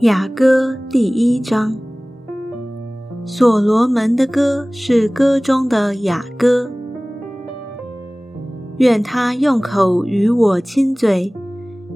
雅歌第一章，所罗门的歌是歌中的雅歌。愿他用口与我亲嘴，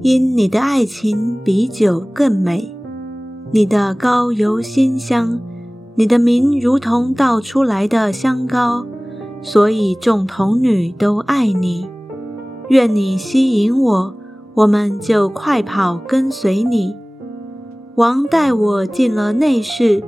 因你的爱情比酒更美，你的膏油馨香，你的名如同倒出来的香膏，所以众童女都爱你。愿你吸引我，我们就快跑跟随你。王带我进了内室，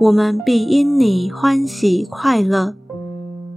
我们必因你欢喜快乐。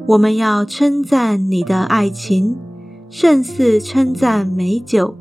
我们要称赞你的爱情，胜似称赞美酒。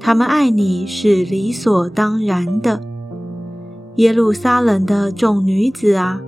他们爱你是理所当然的。耶路撒冷的众女子啊，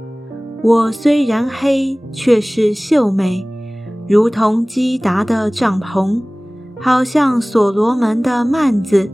我虽然黑，却是秀美，如同基达的帐篷，好像所罗门的幔子。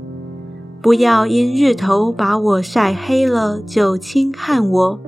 不要因日头把我晒黑了就轻看我。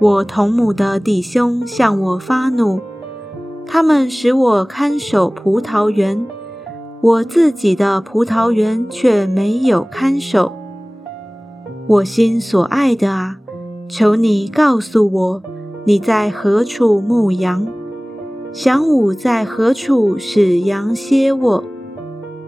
我同母的弟兄向我发怒，他们使我看守葡萄园，我自己的葡萄园却没有看守。我心所爱的啊，求你告诉我，你在何处牧羊？晌午在何处使羊歇卧？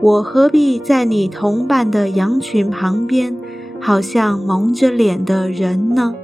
我何必在你同伴的羊群旁边，好像蒙着脸的人呢？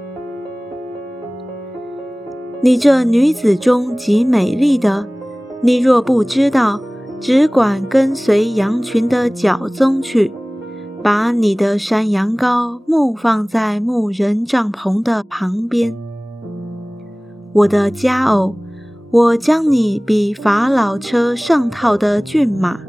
你这女子中极美丽的，你若不知道，只管跟随羊群的脚踪去，把你的山羊羔牧放在牧人帐篷的旁边。我的佳偶，我将你比法老车上套的骏马。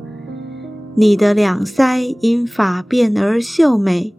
你的两腮因发辫而秀美，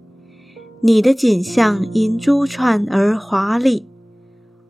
你的颈项因珠串而华丽。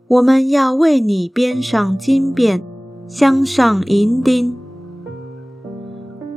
我们要为你编上金辫，镶上银钉。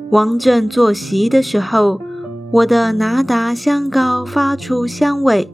王正坐席的时候，我的拿达香膏发出香味。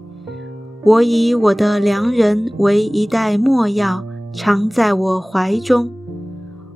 我以我的良人为一袋墨药，藏在我怀中。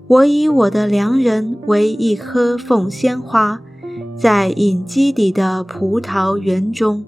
我以我的良人为一棵凤仙花，在隐基底的葡萄园中。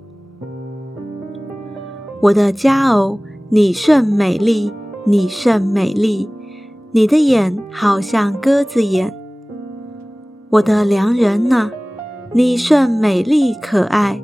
我的佳偶，你甚美丽，你甚美丽，你的眼好像鸽子眼。我的良人呐，你甚美丽可爱。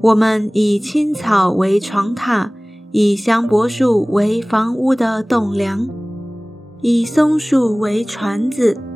我们以青草为床榻，以香柏树为房屋的栋梁。以松鼠为船子。